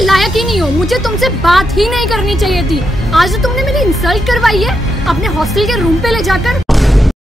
के लायक ही नहीं हो। मुझे तुमसे बात ही नहीं करनी चाहिए थी। आज तो तुमने मेरी इंसल्ट करवाई है। अपने हॉस्टल के रूम पे ले जाकर।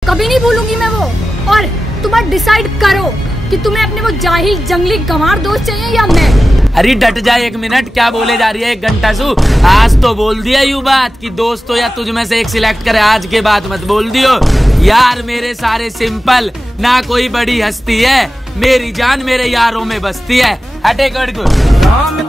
कभी नहीं भूलूँगी मैं वो। और तुम्हारा डिसाइड करो कि तुम्हें अपने वो जाहिल जंगली गंवार दोस्त चाहिए या मैं? अरे, डट जाए एक मिनट क्या बोले जा रही है एक घंटा सु? आज तो बोल दिया यू बात कि दोस्तों या तुझ में से एक सिलेक्ट करे। आज के बाद मत बोल दियो। यार मेरे सारे सिंपल, ना कोई बड़ी हस्ती है। मेरी जान मेरे यारों में बसती है। हटे को राम